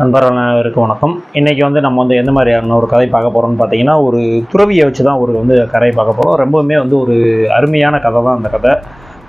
நண்பர்களுக்கு வணக்கம். இன்றைக்கி வந்து நம்ம வந்து எந்த மாதிரியான ஒரு கதை பார்க்க போகிறோம்னு பார்த்தீங்கன்னா ஒரு துறவியை வச்சு தான் ஒரு வந்து கதை பார்க்க போகிறோம் ரொம்பவுமே வந்து ஒரு அருமையான கதை தான் அந்த கதை.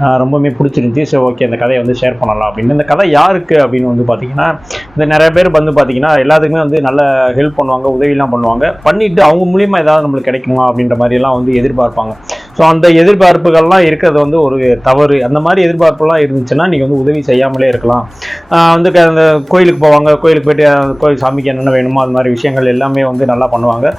ரொம்பவுமே பிடிச்சிருந்துச்சி. ஸோ ஓகே அந்த கதையை வந்து ஷேர் பண்ணலாம் அப்படின்னு. இந்த கதை யாருக்கு அப்படின்னு வந்து பார்த்தீங்கன்னா இந்த நிறைய பேர் வந்து பார்த்தீங்கன்னா எல்லாத்துக்குமே வந்து நல்ல ஹெல்ப் பண்ணுவாங்க உதவிலாம் பண்ணுவாங்க. பண்ணிட்டு அவங்க மூலியமாக ஏதாவது நம்மளுக்கு கிடைக்குமா அப்படின்ற மாதிரிலாம் வந்து எதிர்பார்ப்பாங்க. ஸோ அந்த எதிர்பார்ப்புகள்லாம் இருக்கிறது வந்து ஒரு தவறு. அந்த மாதிரி எதிர்பார்ப்புலாம் இருந்துச்சுன்னா நீங்கள் வந்து உதவி செய்யாமலே இருக்கலாம். வந்து க- அந்த கோயிலுக்கு போவாங்க. கோயிலுக்கு போயிட்டு அந்த கோயில் சாமிக்கு என்னென்ன வேணுமோ அது மாதிரி விஷயங்கள் எல்லாமே வந்து நல்லா பண்ணுவாங்க.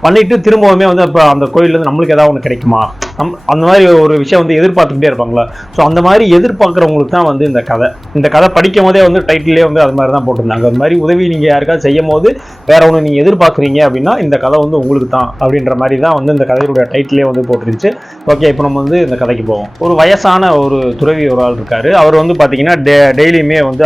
பண்ணிட்டு திரும்பவுமே வந்து இப்போ அந்த கோயிலேருந்து நம்மளுக்கு ஏதாவது ஒன்று கிடைக்குமா? நம் அந்த மாதிரி ஒரு விஷயம் வந்து எதிர்பார்த்துக்கிட்டே இருப்பாங்களா? ஸோ அந்த மாதிரி எதிர்பார்க்குறவங்களுக்கு தான் வந்து இந்த கதை. இந்த கதை படிக்கும் போதே வந்து டைட்டிலே வந்து அது மாதிரி தான் போட்டிருந்தாங்க. அந்த மாதிரி உதவி நீங்கள் யாருக்காவது செய்யும் போது வேற ஒன்று நீங்கள் எதிர்பார்க்குறீங்க அப்படின்னா இந்த கதை வந்து உங்களுக்கு தான் அப்படின்ற மாதிரி தான் வந்து இந்த கதையுடைய டைட்டிலே வந்து போட்டுருந்துச்சு. ஓகே இப்போ நம்ம வந்து இந்த கதைக்கு போவோம். ஒரு வயசான ஒரு துறவி ஒரு ஆள் இருக்கார். அவர் வந்து பார்த்தீங்கன்னா டெ டெய்லியுமே வந்து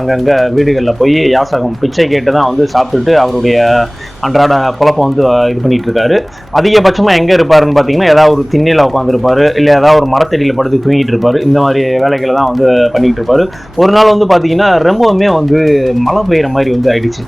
அங்கங்கே வீடுகளில் போய் யாசகம் பிச்சை கேட்டு தான் வந்து சாப்பிட்டுட்டு அவருடைய அன்றாட குழப்பம் வந்து இது பண்ணிட்டு இருக்காரு. அதிகபட்சமாக எங்கே இருப்பாருன்னு பார்த்தீங்கன்னா ஏதாவது ஒரு திண்ணையில் இருப்பார். இல்லை ஏதாவது ஒரு மரத்தடியில் படுத்து தூங்கிட்டு இருப்பார். இந்த மாதிரி வேலைகளை தான் வந்து பண்ணிக்கிட்டு இருப்பார். ஒரு நாள் வந்து பார்த்தீங்கன்னா ரொம்பவுமே வந்து மழை பெய்யுற மாதிரி வந்து ஆயிடுச்சு.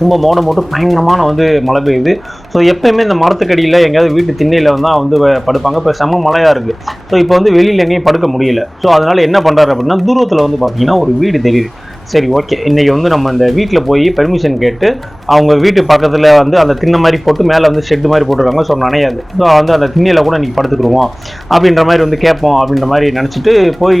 ரொம்ப மோடம் போட்டு பயங்கரமான வந்து மழை பெய்யுது. ஸோ எப்பயுமே இந்த மரத்துக்கடியில் எங்கேயாவது வீட்டு திண்ணையில் தான் வந்து படுப்பாங்க. இப்போ செம மழையாக இருக்குது ஸோ இப்போ வந்து வெளியில் எங்கேயும் படுக்க முடியல. ஸோ அதனால் என்ன பண்ணுறாரு அப்படின்னா தூரத்தில் வந்து பார்த்தீங்கன்னா ஒரு வீடு தெரியுது. சரி ஓகே இன்றைக்கி வந்து நம்ம இந்த வீட்டில் போய் பெர்மிஷன் கேட்டு அவங்க வீட்டு பக்கத்தில் வந்து அந்த திண்ணை மாதிரி போட்டு மேலே வந்து ஷெட்டு மாதிரி போட்டுருக்காங்க. ஸோ நனையாது ஸோ வந்து அந்த திண்ணையில் கூட இன்றைக்கி படுத்துக்கிடுவோம். அப்படின்ற மாதிரி வந்து கேட்போம் அப்படின்ற மாதிரி நினச்சிட்டு போய்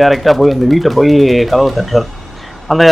டேரெக்டாக போய் அந்த வீட்டை போய் கதவை தட்டுறாரு அந்த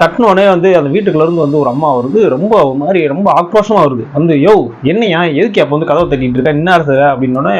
தட்டினோடனே வந்து அந்த வீட்டுக்குள்ளேருந்து வந்து ஒரு அம்மா வருது. ரொம்ப ஒரு மாதிரி ரொம்ப ஆக்ரோஷமாக வருது. வந்து யோ என்னையா? எதுக்கு அப்போ வந்து கதவை தட்டிட்டு இருக்கேன் என்ன அரசு? அப்படின்னோடனே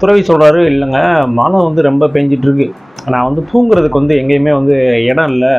துறவி சொல்கிறாரு இல்லைங்க மழை வந்து ரொம்ப பெஞ்சிட்ருக்கு நான் வந்து தூங்குறதுக்கு வந்து எங்கேயுமே வந்து இடம் இல்லை.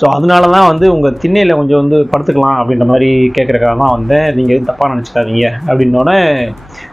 ஸோ அதனால தான் வந்து உங்கள் திண்ணையில் கொஞ்சம் வந்து படுத்துக்கலாம் அப்படின்ற மாதிரி கேட்குறக்காக தான் வந்து நீங்கள் எதுவும் தப்பாக நினச்சிக்காதீங்க அப்படின்னோடனே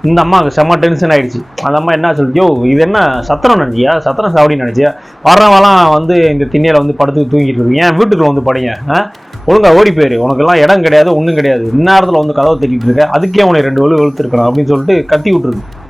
இந்த அம்மாவுக்கு செம்ம டென்ஷன் ஆகிடுச்சு அந்த அம்மா என்ன சொல்லுது? யோ இது என்ன சத்திரம் நினச்சியா? சத்திரம் சாவடி நினச்சியா? வர்றவெல்லாம் வந்து இந்த திண்ணையில் வந்து படுத்து தூங்கிட்டு இருக்கு ஏன் வீட்டுக்குள்ள வந்து படைங்க ஒழுங்காக ஒழுங்கா ஓடி போயிரு. உனக்கெல்லாம் இடம் கிடையாது ஒன்றும் கிடையாது. இந்நேரத்தில் வந்து கதவை தட்டிட்டு இருக்க. அதுக்கே உனக்கு ரெண்டு வலு வெளுத்துருக்கணும் அப்படின்னு சொல்லிட்டு கத்தி விட்டுருக்கு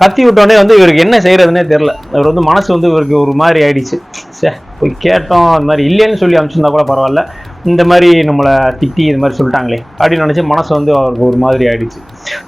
கத்தி விட்டோடனே வந்து இவருக்கு என்ன செய்யறதுனே தெரில இவர் வந்து மனசு வந்து இவருக்கு ஒரு மாதிரி ஆயிடுச்சு. சே போய் கேட்டோம் அந்த மாதிரி இல்லைன்னு சொல்லி அனுப்பிச்சிருந்தா கூட பரவாயில்ல. இந்த மாதிரி நம்மளை திட்டி இது மாதிரி சொல்லிட்டாங்களே அப்படின்னு நினச்சி மனசு வந்து அவருக்கு ஒரு மாதிரி ஆயிடுச்சு.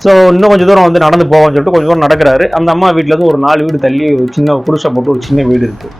ஸோ இன்னும் கொஞ்சம் தூரம் வந்து நடந்து போவோம்னு சொல்லிட்டு கொஞ்சம் தூரம் நடக்கிறாரு. அந்த அம்மா வீட்டில் இருந்து ஒரு நாலு வீடு தள்ளி ஒரு சின்ன குடிசை போட்டு ஒரு சின்ன வீடு இருக்குது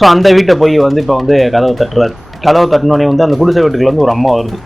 ஸோ அந்த வீட்டை போய் வந்து இப்போ வந்து கதவை தட்டுறாரு. கதவை தட்டினோடனே வந்து அந்த குடிசை வீட்டுக்குள்ள வந்து ஒரு அம்மா வருது.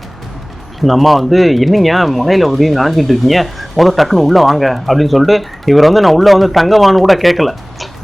அந்த அம்மா வந்து என்னங்க மலையில் ஒரு நினைச்சிட்டு இருக்கீங்க? முதல் டக்குன்னு உள்ளே வாங்க அப்படின்னு சொல்லிட்டு இவர் வந்து நான் உள்ளே வந்து தங்கவான்னு கூட கேட்கல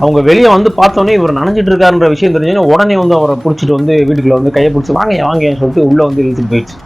அவங்க வெளியே வந்து பார்த்தோன்னே இவர் நனைஞ்சிட்டு இருக்காருன்ற விஷயம் தெரிஞ்சோன்னே உடனே வந்து அவரை பிடிச்சிட்டு வந்து வீட்டுக்குள்ளே வந்து கையை பிடிச்சி வாங்க வாங்கன்னு சொல்லிட்டு உள்ளே வந்து இழுத்துட்டு போயிடுச்சு.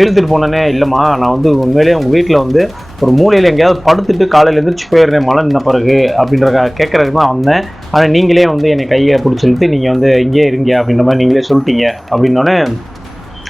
இழுத்துட்டு போனோடனே இல்லைம்மா நான் வந்து உண்மையிலேயே உங்கள் வீட்டில் வந்து ஒரு மூலையில் எங்கேயாவது படுத்துட்டு காலையில் எழுந்திரிச்சு போயிடுறேன் மழை நின்ன பிறகு அப்படின்ற கேட்குறதுக்கு தான் வந்தேன். ஆனால் நீங்களே வந்து என்னை கையை பிடிச்சி இழுத்து நீங்கள் வந்து இங்கேயே இருங்க அப்படின்ற மாதிரி நீங்களே சொல்லிட்டீங்க. அப்படின்னோடனே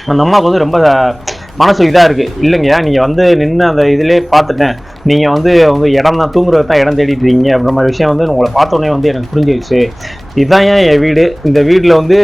அந்த அம்மாவுக்கு வந்து ரொம்ப மனசு இதாக இருக்குது இல்லைங்கய்யா நீங்கள் வந்து நின்று அந்த இதிலே பார்த்துட்டேன். நீங்கள் வந்து வந்து இடம் தான் தூங்குறது தான் இடம் தேடிட்டு இருக்கீங்க அப்படின்ற மாதிரி விஷயம் வந்து உங்களை பார்த்தோன்னே வந்து எனக்கு புரிஞ்சிருச்சு. இதுதான் ஏன் என் வீடு? இந்த வீட்டில் வந்து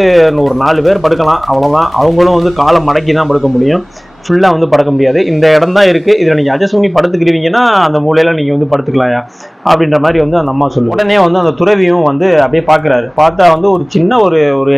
ஒரு நாலு பேர் படுக்கலாம் அவ்வளோதான் அவங்களும் வந்து காலை மடக்கி தான் படுக்க முடியும். ஃபுல்லாக வந்து படுக்க முடியாது. இந்த இடம் தான் இருக்குது இதில் நீங்கள் அட்ஜஸ்ட் பண்ணி படுத்துக்கிடுவீங்கன்னா அந்த மூலையில் நீங்கள் வந்து படுத்துக்கலாம்யா அப்படின்ற மாதிரி வந்து அந்த அம்மா சொல்லுவோம் உடனே வந்து அந்த துறவியும் வந்து அப்படியே பார்க்குறாரு. பார்த்தா வந்து ஒரு சின்ன ஒரு ஒரு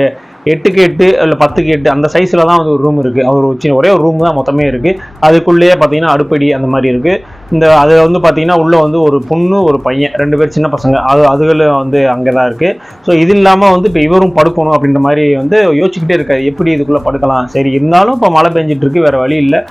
எட்டுக்கு எட்டு இல்லை பத்துக்கு எட்டு அந்த சைஸில் தான் வந்து ஒரு ரூம் இருக்குது அவர் ஒரு சின்ன ஒரே ஒரு ரூம் தான் மொத்தமே இருக்குது அதுக்குள்ளேயே பார்த்தீங்கன்னா அடுப்படி அந்த மாதிரி இருக்குது இந்த அதில் வந்து பார்த்தீங்கன்னா உள்ளே வந்து ஒரு பொண்ணு ஒரு பையன் ரெண்டு பேர் சின்ன பசங்க. அது அதுகளும் வந்து அங்கே தான் இருக்குது ஸோ இது இல்லாமல் வந்து இப்போ இவரும் படுக்கணும் அப்படின்ற மாதிரி வந்து யோசிச்சுக்கிட்டே இருக்காரு. எப்படி இதுக்குள்ளே படுக்கலாம்? சரி இருந்தாலும் இப்போ மழை பெஞ்சிட்டு இருக்கு வேறு வழி இல்லை.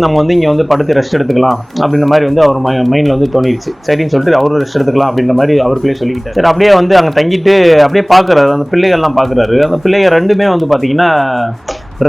நம்ம வந்து இங்கே வந்து படுத்து ரெஸ்ட் எடுத்துக்கலாம் அப்படின்ற மாதிரி வந்து அவர் மைண்டில் வந்து தோணிடுச்சு சரின்னு சொல்லிட்டு அவரும் ரெஸ்ட் எடுத்துக்கலாம் அப்படின்ற மாதிரி அவருக்குள்ளே சொல்லிக்கிட்டார். சரி அப்படியே வந்து அங்கே தங்கிட்டு அப்படியே பார்க்குறாரு அந்த பிள்ளைகள்லாம் பார்க்குறாரு அந்த பிள்ளைகள் ரெண்டுமே வந்து பார்த்தீங்கன்னா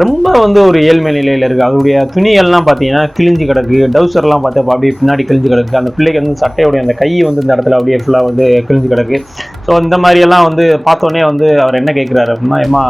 ரொம்ப வந்து ஒரு ஏழ்மை நிலையில் இருக்குது அவருடைய துணிகள்லாம் பார்த்தீங்கன்னா கிழிஞ்சு கிடக்கு. டவுசர்லாம் பார்த்தா அப்படியே பின்னாடி கிழிஞ்சு கிடக்கு. அந்த பிள்ளைக்கு வந்து சட்டையோடைய அந்த கை வந்து இந்த இடத்துல அப்படியே ஃபுல்லாக வந்து கிழிஞ்சு கிடக்கு. ஸோ இந்த மாதிரியெல்லாம் வந்து பார்த்தோன்னே வந்து அவர் என்ன கேட்குறாரு அப்படின்னா ஏமா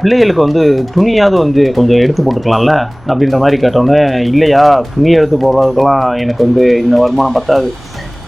பிள்ளைகளுக்கு வந்து துணியாவது வந்து கொஞ்சம் எடுத்து போட்டுக்கலாம்ல? அப்படின்ற மாதிரி கேட்டோன்னே இல்லையா துணி எடுத்து போடுறதுக்கெல்லாம் எனக்கு வந்து இந்த வருமானம் பத்தாது.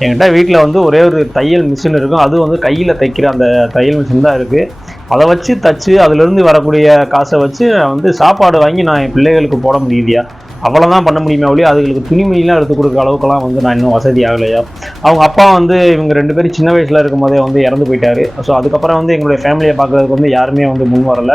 என்கிட்ட வீட்டில் வந்து ஒரே ஒரு தையல் மிஷின் இருக்கும். அது வந்து கையில் தைக்கிற அந்த தையல் மிஷின் தான் இருக்குது அதை வச்சு தச்சு அதுலேருந்து வரக்கூடிய காசை வச்சு நான் வந்து சாப்பாடு வாங்கி நான் என் பிள்ளைகளுக்கு போட முடியுதியா? அவ்வளோதான் பண்ண முடியுமே ஒழிய அதுகளுக்கு துணிமணிலாம் எடுத்து கொடுக்குற அளவுக்குலாம் வந்து நான் இன்னும் வசதி ஆகலையா? அவங்க அப்பா வந்து இவங்க ரெண்டு பேரும் சின்ன வயசில் இருக்கும் போதே வந்து இறந்து போயிட்டாரு. ஸோ அதுக்கப்புறம் வந்து எங்களுடைய ஃபேமிலியை பார்க்குறதுக்கு வந்து யாருமே வந்து முன் வரல.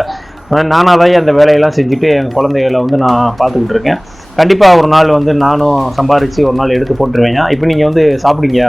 நானாக தான் அந்த வேலையெல்லாம் செஞ்சுட்டு என் குழந்தைகளை வந்து நான் பார்த்துக்கிட்டு இருக்கேன். கண்டிப்பாக ஒரு நாள் வந்து நானும் சம்பாரித்து ஒரு நாள் எடுத்து போட்டுருவேன். இப்போ நீங்கள் வந்து சாப்பிடுங்க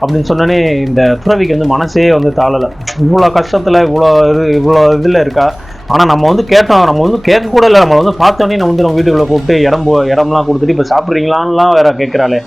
அப்படின்னு சொன்னோன்னே இந்த துறவிக்கு வந்து மனசே வந்து தாழலை இவ்வளோ கஷ்டத்தில் இவ்வளோ இது இவ்வளோ இதில் இருக்கா? ஆனால் நம்ம வந்து கேட்டோம். நம்ம வந்து கேட்க கூட இல்லை. நம்ம வந்து பார்த்தோன்னே நம்ம வந்து நம்ம வீட்டுக்குள்ளே கூப்பிட்டு இடம் போ இடம்லாம் கொடுத்துட்டு இப்போ சாப்பிட்றீங்களான்லாம் வேற கேட்குறாளே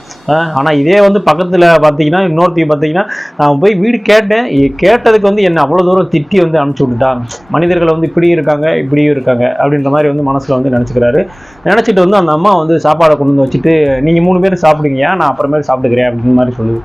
ஆனால் இதே வந்து பக்கத்தில் பார்த்தீங்கன்னா இன்னொருத்தையும் பார்த்தீங்கன்னா நான் போய் வீடு கேட்டேன். கேட்டதுக்கு வந்து என்ன அவ்வளோ தூரம் திட்டி வந்து அனுப்பிச்சி விட்டுட்டான் மனிதர்கள் வந்து இப்படியும் இருக்காங்க இப்படியும் இருக்காங்க அப்படின்ற மாதிரி வந்து மனசில் வந்து நினச்சிக்கிறாரு. நினச்சிட்டு வந்து அந்த அம்மா வந்து சாப்பாடை கொண்டு வந்து வச்சுட்டு நீங்கள் மூணு பேரும் சாப்பிடுங்க நான் அப்புறமேல் சாப்பிட்டுக்கிறேன். அப்படின்ற மாதிரி சொல்லுது.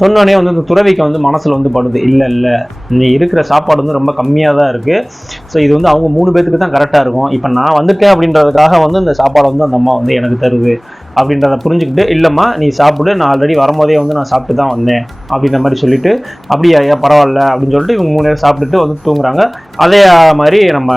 சொன்னோடனே வந்து இந்த துறவிக்கு வந்து மனசில் வந்து படுது இல்லை இல்லை நீ இருக்கிற சாப்பாடு வந்து ரொம்ப கம்மியாக தான் இருக்குது ஸோ இது வந்து அவங்க மூணு பேத்துக்கு தான் கரெக்டாக இருக்கும். இப்போ நான் வந்துட்டேன் அப்படின்றதுக்காக வந்து இந்த சாப்பாடை வந்து அந்த அம்மா வந்து எனக்கு தருது. அப்படின்றத புரிஞ்சுக்கிட்டு இல்லைம்மா நீ சாப்பிடு. நான் ஆல்ரெடி வரும்போதே வந்து நான் சாப்பிட்டு தான் வந்தேன். அப்படின்ற மாதிரி சொல்லிட்டு அப்படியா ஐயா பரவாயில்ல. அப்படின்னு சொல்லிட்டு இவங்க மூணு நேரம் சாப்பிட்டுட்டு வந்து தூங்குறாங்க. அதே மாதிரி நம்ம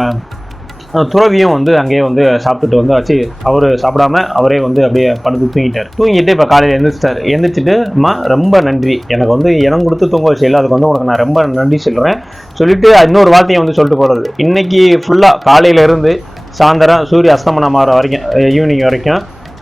துறவியும் வந்து அங்கேயே வந்து சாப்பிட்டுட்டு வந்து வச்சு அவர் சாப்பிடாம அவரே வந்து அப்படியே படுத்து தூங்கிட்டார். தூங்கிட்டு இப்போ காலையில் எழுந்திரிச்சிட்டார் எழுந்திரிச்சிட்டு அம்மா ரொம்ப நன்றி. எனக்கு வந்து இடம் கொடுத்து தூங்க வச்சல அதுக்கு வந்து உனக்கு நான் ரொம்ப நன்றி சொல்கிறேன் சொல்லிட்டு இன்னொரு வார்த்தையை வந்து சொல்லிட்டு போகிறது இன்னைக்கு ஃபுல்லாக காலையில இருந்து சாயந்தரம் சூரிய அஸ்தமனம் ஆகிற வரைக்கும் ஈவினிங் வரைக்கும்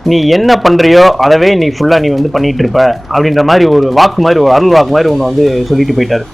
நீ என்ன பண்ணுறியோ அதவே நீ ஃபுல்லாக நீ வந்து பண்ணிகிட்டு இருப்ப. அப்படின்ற மாதிரி ஒரு வாக்கு மாதிரி ஒரு அருள் வாக்கு மாதிரி ஒன்று வந்து சொல்லிட்டு போயிட்டாரு.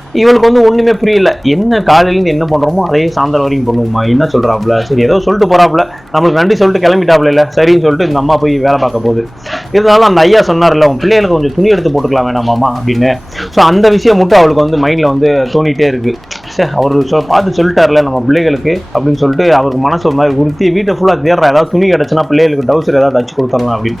இவளுக்கு வந்து ஒண்ணுமே புரியல. என்ன காலையிலேருந்து என்ன பண்றோமோ அதையே சாயந்தரம் வரைக்கும் பண்ணுவோமா என்ன சொல்றாப்புல? சரி ஏதோ சொல்லிட்டு போறாப்புல. நம்மளுக்கு நன்றி சொல்லிட்டு கிளம்பிட்டாப்புல இல்ல. சரின்னு சொல்லிட்டு இந்த அம்மா போய் வேலை பார்க்க போகுது. இருந்தாலும் அந்த ஐயா சொன்னார்ல உன் பிள்ளைகளுக்கு கொஞ்சம் துணி எடுத்து போட்டுக்கலாம் வேணாமாமா அப்படின்னு. ஸோ அந்த விஷயம் மட்டும் அவளுக்கு வந்து மைண்ட்ல வந்து தோணிட்டே இருக்கு. சே அவர் சொல் பார்த்து சொல்லிட்டார்ல நம்ம பிள்ளைகளுக்கு அப்படின்னு சொல்லிட்டு அவருக்கு மனசு ஒரு மாதிரி உறுத்தி வீட்டை ஃபுல்லாக தேடுறா. ஏதாவது துணி கிடச்சுன்னா பிள்ளைகளுக்கு டவுசர் ஏதாவது தச்சு கொடுத்துடலாம் அப்படின்னு.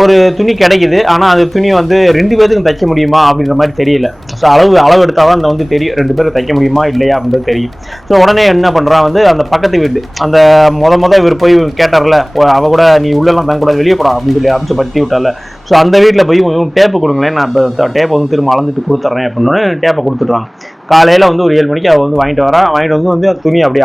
ஒரு துணி கிடைக்குது. ஆனால் அது துணி வந்து ரெண்டு பேருக்கும் தைக்க முடியுமா அப்படின்ற மாதிரி தெரியல. ஸோ அளவு அளவு எடுத்தால் தான் அந்த வந்து தெரியும். ரெண்டு பேரும் தைக்க முடியுமா இல்லையா அப்படின்றது தெரியும். ஸோ உடனே என்ன பண்ணுறான் வந்து அந்த பக்கத்து வீடு அந்த முத முத இவர் போய் கேட்டார்ல அவ கூட நீ உள்ளெல்லாம் தங்க கூட வெளியே போடா அப்படின்னு சொல்லி அமைச்சு பற்றி விட்டால ஸோ அந்த வீட்டில் போய் கொஞ்சம் டேப்பு கொடுங்களேன். நான் இப்போ டேப்பை வந்து திரும்ப அளந்துட்டு கொடுத்துட்றேன் அப்படின்னு டேப்பை கொடுத்துட்றாங்க காலையில் வந்து ஒரு ஏழு மணிக்கு அவள் வந்து வாங்கிட்டு வரான் வாங்கிட்டு வந்து வந்து துணி அப்படியே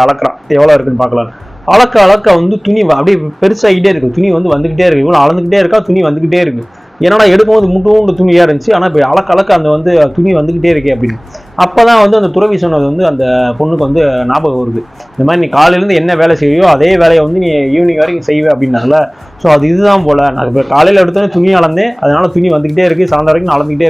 அளக்குறான். எவ்வளோ இருக்குன்னு பார்க்கலாம். அளக்க அளக்க வந்து துணி அப்படியே பெருசாகிட்டே இருக்கு. துணி வந்து வந்துகிட்டே இருக்கு. இவ்வளோ அளந்துக்கிட்டே இருக்கா? துணி வந்துகிட்டே இருக்கு. என்னடா எடுக்கும்போது முட்டும் துணியாக இருந்துச்சு. ஆனால் இப்போ அளக்க அளக்க அந்த வந்து துணி வந்துகிட்டே இருக்கே அப்படின்னு. அப்போ தான் வந்து அந்த துறவி சொன்னது வந்து அந்த பொண்ணுக்கு வந்து ஞாபகம் வருது. இந்த மாதிரி நீ காலையிலேருந்து என்ன வேலை செய்வியோ அதே வேலையை வந்து நீ ஈவினிங் வரைக்கும் செய்வே அப்படின்னால ஸோ அது இதுதான் போல். நான் இப்போ காலையில் எடுத்தோன்னே துணி அளந்தேன். அதனால் துணி வந்துக்கிட்டே இருக்குது சாயந்தரம் வரைக்கும் நான் அளந்துக்கிட்டே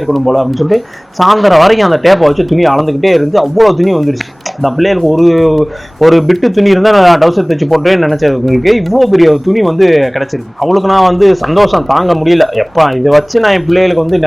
இருக்கணும் போல் அப்படின்னு சொல்லிட்டு சாயந்தரம் வரைக்கும் அந்த டேப்பை வச்சு துணி அளந்துக்கிட்டே இருந்து அவ்வளோ துணி வந்துருச்சு. அந்த பிள்ளைகளுக்கு ஒரு ஒரு பிட்டு துணி இருந்தால் நான் டவுசர் தைச்சு போட்டேன்னு நினச்சதுங்களுக்கு இவ்வளோ பெரிய துணி வந்து கிடச்சிருக்கு. அவளுக்கு நான் வந்து சந்தோஷம் தாங்க முடியல. எப்போ இதை வச்சு நான் என் பிள்ளைகளுக்கு வந்து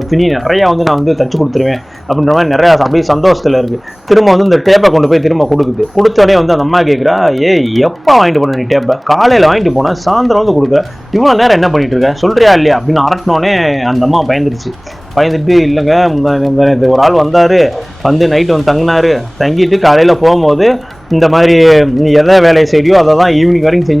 துணி நிறையா வந்து நான் வந்து தைச்சு கொடுத்துருவேன் அப்படின்ற மாதிரி நிறையா அப்படியே சந்தோஷத்தில் இருக்குது திரும்ப வந்து இந்த டேப்பை கொண்டு போய் திரும்ப கொடுக்குது. கொடுத்தோடனே வந்து அந்த அம்மா கேட்குறா ஏ எப்போ வாங்கிட்டு போன நீ டேப்பை காலையில் வாங்கிட்டு போனால் சாயந்தரம் வந்து கொடுக்குற. இவ்வளோ நேரம் என்ன பண்ணிட்டு இருக்க? சொல்கிறியா இல்லையா? அப்படின்னு அரட்டினோடனே அந்த அம்மா பயந்துருச்சு. பயந்துட்டு இல்லைங்க முந்தா- ஒரு ஆள் வந்தார். வந்து நைட்டு வந்து தங்கினாரு. தங்கிட்டு காலையில் போகும்போது இந்த மாதிரி நீ எதை வேலையை செய்யோ அதை தான் ஈவினிங் வரைக்கும்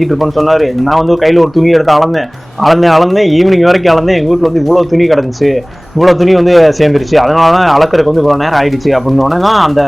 செஞ்சுட்டு இருப்பேன்னு சொன்னார். நான் வந்து கையில் ஒரு துணி எடுத்து அளந்தேன். அளந்தேன் அளந்தேன். ஈவினிங் வரைக்கும் அளந்தேன். எங்கள் வீட்டில் வந்து இவ்வளோ துணி கிடந்துச்சு. இவ்வளோ துணி வந்து சேர்ந்துருச்சு. அதனால தான் அளக்கறதுக்கு வந்து இவ்வளோ நேரம் ஆயிடுச்சு அப்படின்னு தான் அந்த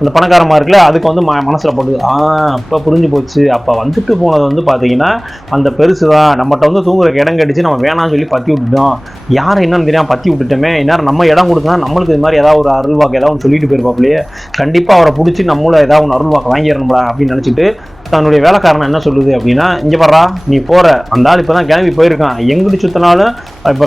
அந்த பணக்காரமாக இருக்குல்ல அதுக்கு வந்து ம மனசில் போடுது ஆ அப்போ புரிஞ்சு போச்சு. அப்போ வந்துட்டு போனது வந்து பார்த்தீங்கன்னா அந்த பெருசு தான் நம்மகிட்ட வந்து தூங்குறக்கு இடம் கட்டிச்சு நம்ம வேணாம்னு சொல்லி பற்றி விட்டுட்டோம். யார் என்னன்னு தெரியாமல் பற்றி விட்டுட்டோமே. இந்நேரம் நம்ம இடம் கொடுத்தா நம்மளுக்கு இது மாதிரி ஏதாவது ஒரு அருள்வாக்கு ஏதாவது ஒன்று சொல்லிட்டு போயிருப்பாப்லையே கண்டிப்பாக அவரை பிடிச்சி நம்மளும் ஏதாவது ஒன்று அருள்வாக்கு வாங்கிடணும்டா அப்படின்னு நினச்சிட்டு தன்னுடைய வேலைக்காரன் என்ன சொல்லுது அப்படின்னா இங்கே வர்றா நீ போற. அந்த ஆள் இப்போ தான் கிளம்பி போயிருக்கான். எங்கிட்டு சுற்றினாலும் இப்போ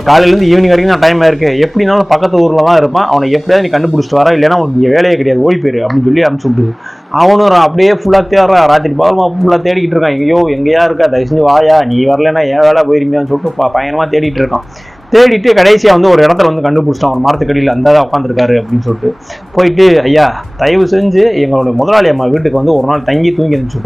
காலையிலேருந்து ஈவினிங் வரைக்கும் நான் டைம் ஆயிருக்கு. எப்படினாலும் பக்கத்து ஊரில் தான் இருப்பான். அவனை எப்படியாவது நீ கண்டுபிடிச்சிட்டு வர இல்லைன்னா உனக்கு வேலையே கிடையாது ஓடி போயிரு அப்படின்னு சொல்லி அனுப்பிச்சு விட்டுது அவனும் அப்படியே ஃபுல்லாக தேடுறா. ராத்திரி பகலமாக ஃபுல்லாக தேடிக்கிட்டு இருக்கான். ஐயோ எங்கேயா இருக்கா? தயவு செஞ்சு வாயா. நீ வரலைன்னா என் வேலை போயிருமியான்னு சொல்லிட்டு ப- தேடிட்டு இருக்கான். தேடிட்டு கடைசியாக வந்து ஒரு இடத்துல வந்து கண்டுபிடிச்சிட்டான். ஒரு மரத்துக்கடியில் அந்த உட்காந்துருக்காரு அப்படின்னு சொல்லிட்டு போயிட்டு ஐயா தயவு செஞ்சு எங்களோட முதலாளி அம்மா வீட்டுக்கு வந்து ஒரு நாள் தங்கி தூங்கி இருந்துச்சு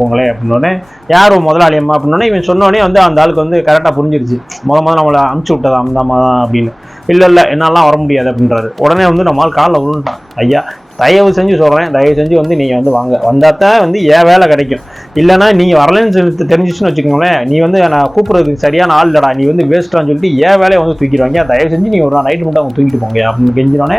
போங்களேன் அப்படின்னோடனே யார் முதலாளி அம்மா? அப்படின்னோடனே இவன் சொன்னோடனே வந்து அந்த ஆளுக்கு வந்து கரெக்டாக புரிஞ்சிருச்சு. முத முதல்ல நம்மளை அமுச்சு விட்டதா அந்த அம்மா தான்? அப்படின்னு. இல்லை இல்லை என்னாலாம் வர முடியாது அப்படின்றாரு. உடனே வந்து நம்மளால் காலைல காலில் விழுந்துட்டான் ஐயா தயவு செஞ்சு சொல்கிறேன் தயவு செஞ்சு வந்து நீங்கள் வந்து வாங்க. வந்தால் தான் வந்து ஏன் வேலை கிடைக்கும். இல்லைன்னா நீங்கள் வரலன்னு சொல்லி தெரிஞ்சிச்சுன்னு வச்சுக்கோங்களேன். நீ வந்து நான் கூப்பிட்றதுக்கு சரியான ஆள் இல்லடா. நீ வந்து வேஸ்ட்டான்னு சொல்லிட்டு ஏன் வேலையை வந்து தூக்கிடுவாங்க தயவு செஞ்சு நீங்கள் ஒரு நாள் நைட்டு மட்டும் அவங்க தூக்கிட்டு போங்க அப்படின்னு கெஞ்சினோடனே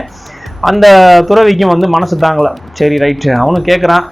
அந்த துறவிக்கும் வந்து மனசு தாங்கலை. சரி ரைட்டு அவனும் கேட்குறான்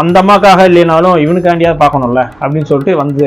அந்த அம்மாக்காக இல்லைனாலும் இவனுக்காண்டியாவது பார்க்கணும்ல? அப்படின்னு சொல்லிட்டு வந்து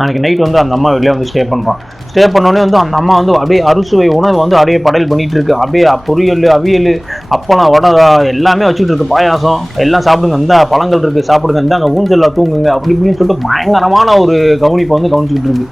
அன்றைக்கி நைட் வந்து அந்த அம்மா வெளியே வந்து ஸ்டே பண்ணுறான் ஸ்டே பண்ணோடனே வந்து அந்த அம்மா வந்து அப்படியே அறுசுவை உணவு வந்து அப்படியே படையல் பண்ணிட்டு இருக்கு அப்படியே பொரியல் அவியல் அப்பளம் வடை எல்லாமே வச்சுட்டு இருக்கு பாயாசம் எல்லாம் சாப்பிடுங்க. இந்த பழங்கள் இருக்கு சாப்பிடுங்க. அங்கே ஊஞ்சலில் தூங்குங்க. அப்படி இப்படின்னு சொல்லிட்டு பயங்கரமான ஒரு கவனிப்பை வந்து கவனிச்சுக்கிட்டு இருக்கு.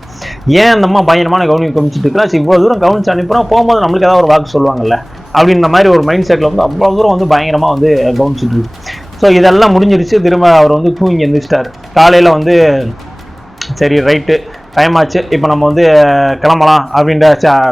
ஏன் அந்த அம்மா பயங்கரமான கவனிப்பு கவனிச்சுட்டு இருக்கா? இவ்வளோ தூரம் கவனிச்சு அனுப்புறோம் போகும்போது நம்மளுக்கு ஏதாவது ஒரு வாக்கு சொல்லுவாங்கல்ல? அப்படின்ற மாதிரி ஒரு மைண்ட் செட்டில் வந்து அவ்வளோ தூரம் வந்து பயங்கரமாக வந்து கவனிச்சுட்டு இருக்கு. ஸோ இதெல்லாம் முடிஞ்சிருச்சு. திரும்ப அவர் வந்து தூங்கி எந்திரிச்சிட்டாரு. காலையில் வந்து சரி ரைட்டு டைம் ஆச்சு. இப்போ நம்ம வந்து கிளம்பலாம் அப்படின்ற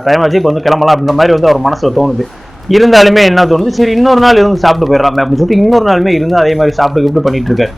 டைம் ஆச்சு. இப்போ வந்து கிளம்பலாம் அப்படின்ற மாதிரி வந்து அவர் மனசில் தோணுது. இருந்தாலுமே என்ன தோணுது? சரி இன்னொரு நாள் இருந்து சாப்பிட்டு போயிடலாமே அப்படின்னு சொல்லிட்டு இன்னொரு நாளுமே இருந்து அதே மாதிரி சாப்பிட்டு இப்படி பண்ணிட்டு இருக்காரு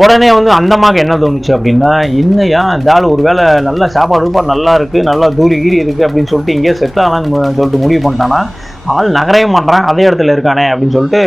உடனே வந்து அந்தமாக என்ன தோணுச்சு அப்படின்னா என்னையா இந்த ஆள் ஒரு வேளை நல்லா சாப்பாடு இருப்பா நல்லா இருக்குது நல்லா தூரி கீரி இருக்குது அப்படின்னு சொல்லிட்டு இங்கேயே செட்டில் ஆனான்னு சொல்லிட்டு முடிவு பண்ணிட்டானா ஆள் நகரவே மாட்டான் அதே இடத்துல இருக்கானே அப்படின்னு சொல்லிட்டு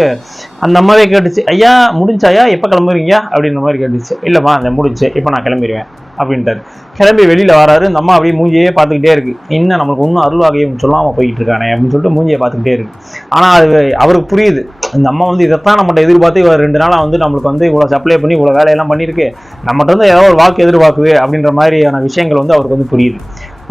அந்த அம்மாவே கேட்டுச்சு ஐயா முடிஞ்சாயா? எப்போ கிளம்புறீங்க? அப்படின்ற மாதிரி கேட்டுச்சு. இல்லைம்மா அந்த முடிஞ்சு இப்போ நான் கிளம்பிடுவேன் அப்படின்ட்டாரு. கிளம்பி வெளியில் வராரு. இந்த அம்மா அப்படியே மூஞ்சியே பார்த்துக்கிட்டே இருக்கு. இன்னும் நம்மளுக்கு ஒன்றும் அருள்வாகையும் சொல்லாமல் போயிட்டு இருக்கானே அப்படின்னு சொல்லிட்டு மூஞ்சியை பார்த்துக்கிட்டே இருக்கு. ஆனால் அது அவருக்கு புரியுது. இந்த அம்மா வந்து இதைத்தான் நம்மகிட்ட எதிர்பார்த்து இவர் ரெண்டு நாளாக வந்து நம்மளுக்கு வந்து இவ்வளோ சப்ளை பண்ணி இவ்வளோ வேலையெல்லாம் பண்ணியிருக்கு. நம்மகிட்ட வந்து ஏதோ ஒரு வாக்கு எதிர்பார்க்குது அப்படின்ற மாதிரியான விஷயங்கள் வந்து அவருக்கு வந்து புரியுது.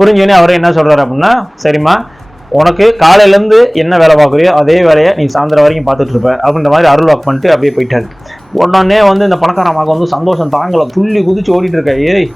புரிஞ்சோடனே அவரே என்ன சொல்கிறார் அப்படின்னா சரிம்மா உனக்கு காலையிலேருந்து என்ன வேலை பார்க்குறியோ அதே வேலையை நீ சாயந்தரம் வரைக்கும் பார்த்துட்டு இருப்ப அப்படின்ற மாதிரி அருள் வாக் பண்ணிட்டு அப்படியே போயிட்டாரு. உடனே வந்து இந்த பணக்காரமாக வந்து சந்தோஷம் தாங்கலை. துள்ளி குதிச்சு ஓடிட்டு இருக்கா ஏய்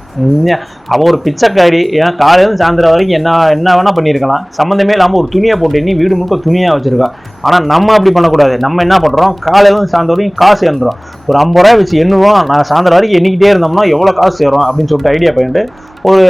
அவன் ஒரு பிச்சைக்காரி. ஏன்னா காலையிலேருந்து சாயந்தரம் வரைக்கும் என்ன என்ன வேணால் பண்ணியிருக்கலாம். சம்மந்தமே இல்லாமல் ஒரு துணியை போட்டு நீ வீடு முழுக்க துணியாக வச்சுருக்கா. ஆனால் நம்ம அப்படி பண்ணக்கூடாது. நம்ம என்ன பண்ணுறோம் காலையிலேருந்து சாயந்தரம் வரைக்கும் காசு எண்ணுறோம் ஒரு ஐம்பது ரூபாய் வச்சு எண்ணுவோம். நான் சாயந்தரம் வரைக்கும் எண்ணிக்கிட்டே இருந்தோம்னா எவ்வளோ காசு சேரும் அப்படின்னு சொல்லிட்டு ஐடியா பண்ணிட்டு ஒரு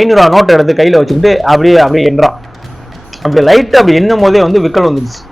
ஐநூறுரூவா நோட்டை எடுத்து கையில் வச்சுக்கிட்டு அப்படியே அப்படியே எண்ணுறான். அப்படி லைட்டு அப்படி எண்ணும் போதே வந்து விக்கல் வந்துடுச்சு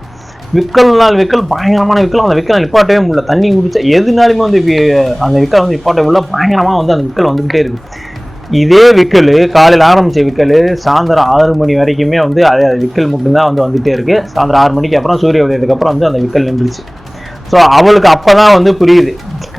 விக்கல் நாள் விக்கல் பயங்கரமான விக்கல். அந்த விக்கல் நிப்பாட்டவே முடியல. தண்ணி குடிச்சா எதுனாலுமே வந்து அந்த விக்கல் வந்து நிப்பாட்டவே முடியல. பயங்கரமாக வந்து அந்த விக்கல் வந்துக்கிட்டே இருக்கு. இதே விக்கல் காலையில் ஆரம்பித்த விக்கல் சாயந்தரம் ஆறு மணி வரைக்குமே வந்து அதே விக்கல் மட்டும்தான் வந்து வந்துகிட்டே இருக்கு. சாயந்தரம் ஆறு மணிக்கு அப்புறம் சூரிய உதயத்துக்கு அப்புறம் வந்து அந்த விக்கல் நின்றுச்சு. ஸோ அவளுக்கு அப்போ தான் வந்து புரியுது.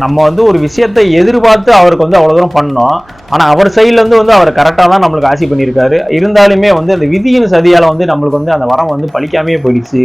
நம்ம வந்து ஒரு விஷயத்தை எதிர்பார்த்து அவருக்கு வந்து அவ்வளோ தூரம் பண்ணோம். ஆனால் அவர் சைட்லேருந்து வந்து அவர் கரெக்டாக தான் நம்மளுக்கு ஆசி பண்ணியிருக்காரு. இருந்தாலுமே வந்து அந்த விதியின் சதியால் வந்து நம்மளுக்கு வந்து அந்த வரம் வந்து பழிக்காமே போயிடுச்சு.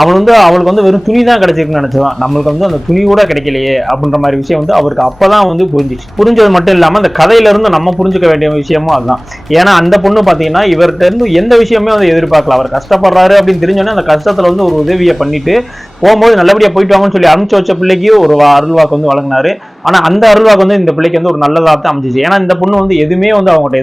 அவள் வந்து அவளுக்கு வந்து வெறும் துணி தான் கிடைச்சிருக்குன்னு நினச்சதான். நம்மளுக்கு வந்து அந்த துணி கூட கிடைக்கலையே அப்படின்ற மாதிரி விஷயம் வந்து அவருக்கு அப்போ தான் வந்து புரிஞ்சிச்சு. புரிஞ்சது மட்டும் இல்லாமல் அந்த கதையிலேருந்து நம்ம புரிஞ்சுக்க வேண்டிய விஷயமும் அதுதான். ஏன்னா அந்த பொண்ணு பார்த்தீங்கன்னா இவர்கிட்ட இருந்து எந்த விஷயமே வந்து எதிர்பார்க்கல. அவர் கஷ்டப்படுறாரு அப்படின்னு தெரிஞ்சோன்னே அந்த கஷ்டத்தில் வந்து ஒரு உதவியை பண்ணிட்டு போகும்போது நல்லபடியாக போயிட்டு வாங்கன்னு சொல்லி அனுப்பிச்சு வச்ச பிள்ளைக்கு ஒரு அருள்வாக்கு வந்து வழங்கினாரு. ஆனா அந்த அருள்வாக்கு வந்து இந்த பிள்ளைக்கு வந்து ஒரு நல்லதா தான் அமைஞ்சிச்சு. ஏன்னா இந்த பொண்ணு வந்து எதுவுமே வந்து அவங்ககிட்ட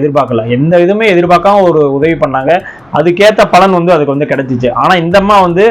எதிர்பார்க்கல. எந்த இதுவுமே எதிர்பார்க்காம ஒரு உதவி பண்ணாங்க. அதுக்கேத்த பலன் வந்து அதுக்கு வந்து கிடைச்சிச்சு. ஆனா இந்த அம்மா வந்து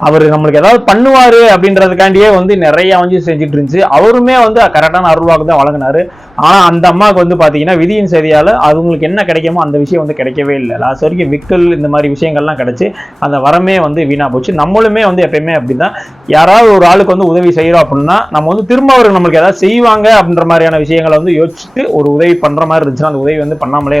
அவர் நம்மளுக்கு ஏதாவது பண்ணுவார் அப்படின்றதுக்காண்டியே வந்து நிறைய வந்து செஞ்சுட்டு இருந்துச்சு. அவருமே வந்து கரெக்டான அருள்வாக்கு தான் வழங்கினாரு. ஆனால் அந்த அம்மாவுக்கு வந்து பார்த்தீங்கன்னா விதியின் சரியால் அவங்களுக்கு என்ன கிடைக்குமோ அந்த விஷயம் வந்து கிடைக்கவே இல்லை. லாஸ்ட் வரைக்கும் விக்கல் இந்த மாதிரி விஷயங்கள்லாம் கிடச்சி அந்த வரமே வந்து வீணாக போச்சு. நம்மளுமே வந்து எப்பயுமே அப்படிதான். யாராவது ஒரு ஆளுக்கு வந்து உதவி செய்கிறோம் அப்படின்னா நம்ம வந்து திரும்ப அவருக்கு நம்மளுக்கு ஏதாவது செய்வாங்க அப்படின்ற மாதிரியான விஷயங்களை வந்து யோசிச்சுட்டு ஒரு உதவி பண்ணுற மாதிரி இருந்துச்சுன்னா அந்த உதவி வந்து பண்ணாமலே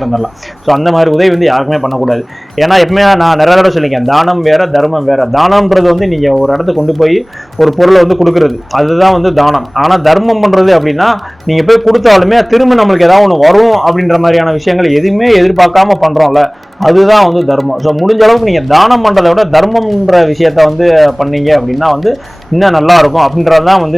இருந்துடலாம். ஸோ அந்த மாதிரி உதவி வந்து யாருக்குமே பண்ணக்கூடாது. ஏன்னா எப்பவுமே நான் நிறைய தடவை சொல்லியிருக்கேன் தானம் வேற தர்மம் வேற. தானம்ன்றது வந்து நீங்க ஒரு இடத்துக்கு கொண்டு போய் ஒரு பொருளை வந்து கொடுக்கறது. அதுதான் வந்து தானம். ஆனால் தர்மம் பண்றது அப்படின்னா நீங்க போய் கொடுத்தாலுமே திரும்ப நம்மளுக்கு ஏதாவது ஒன்று வரும் அப்படின்ற மாதிரியான விஷயங்கள் எதுவுமே எதிர்பார்க்காம பண்றோம்ல அதுதான் வந்து தர்மம். ஸோ முடிஞ்ச அளவுக்கு நீங்க தானம் பண்றதை விட தர்மம்ன்ற விஷயத்த வந்து பண்ணீங்க அப்படின்னா வந்து இன்னும் நல்லா இருக்கும் அப்படின்றது தான் வந்து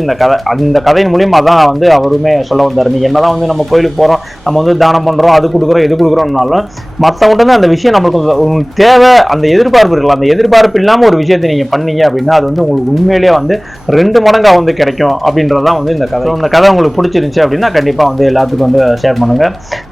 இந்த கதை. அந்த கதையின் மூலியமாக தான் வந்து அவருமே சொல்ல வந்தார். நீங்க என்னதான் வந்து நம்ம கோயிலுக்கு போகிறோம் நம்ம வந்து தானம் பண்றோம் அது கொடுக்குறோம் இது கொடுக்குறோம்னாலும் மற்றவங்கள்ட்ட தான் அந்த விஷயம் நம்மளுக்கு தேவை அந்த எதிர்பார்ப்பு இருக்கலாம் அந்த எதிர்பார்ப்பு இல்லாமல் ஒரு விஷயத்தை நீங்க பண்ணீங்க அப்படின்னா அது வந்து உங்களுக்கு உண்மையிலேயே வந்து ரெண்டு மடங்கா வந்து கிடைக்கும் அப்படின்றதான் வந்து இந்த கதை. இந்த கதை உங்களுக்கு பிடிச்சிருந்துச்சி அப்படின்னா கண்டிப்பாக வந்து எல்லாத்துக்கும் வந்து ஷேர் பண்ணுங்க.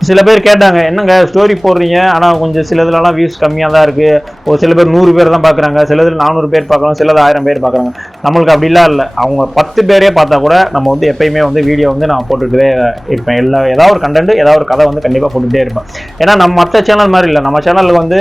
சில பேர் கேட்டாங்க என்னங்க ஸ்டோரி போடுறீங்க? ஆனால் கொஞ்சம் சில இதுலலாம் வியூஸ் கம்மியாக தான் இருக்கு. ஒரு சில பேர் நூறு பேர் தான் பார்க்குறாங்க சில இதில் நானூறு பேர் பார்க்குறோம் சிலது ஆயிரம் பேர் பார்க்குறாங்க நம்மளுக்கு அப்படிலாம் இல்லை. அவங்க பத்து பேரே பார்த்தா கூட நம்ம வந்து எப்பயுமே வந்து வீடியோ வந்து நான் போட்டுக்கிட்டே இருப்பேன். எல்லா ஏதாவது ஒரு கண்டென்ட் ஏதாவது ஒரு கதை வந்து கண்டிப்பாக போட்டுகிட்டே இருப்பேன். ஏன்னா நம்ம மற்ற சேனல் மாதிரி இல்லை. நம்ம சேனலில் வந்து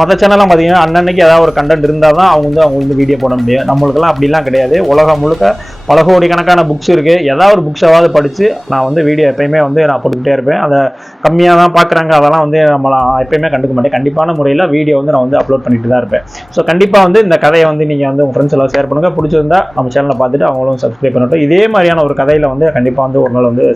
மற்ற சேனலாம் பார்த்தீங்கன்னா அன்னன்னைக்கு ஏதாவது ஒரு கண்டென்ட் இருந்தால் தான் அவங்க வந்து அவங்க வந்து வீடியோ போட முடியும். நம்மளுக்கெல்லாம் அப்படிலாம் கிடையாது. உலகம் முழுக்க பல கோடி கணக்கான புக்ஸ் இருக்குது ஏதாவது ஒரு புக்ஸாவது படித்து நான் வந்து வீடியோ எப்பயுமே வந்து நான் போட்டுக்கிட்டே இருப்பேன். அதை கம்மியாக தான் பார்க்குறாங்க. அதெல்லாம் வந்து நம்மள எப்பயுமே கண்டுக்க மாட்டேன். கண்டிப்பான முறையில் வீடியோ வந்து நான் வந்து அப்லோட் பண்ணிட்டு தான் இருப்பேன். ஸோ கண்டிப்பாக வந்து இந்த கதையை வந்து நீங்கள் வந்து உங்கள் ஃப்ரெண்ட்ஸ் எல்லாம் ஷேர் பண்ணுங்கள் பிடிச்சிருந்தா நம்ம சேனலை பார்த்துட்டு அவங்களும் சப்ஸ்கிரைப் பண்ணட்டும். இதே மாதிரியான ஒரு கதையில் வந்து கண்டிப்பாக வந்து ஒரு நாள் வந்து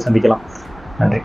சந்திக்கலாம். நன்றி.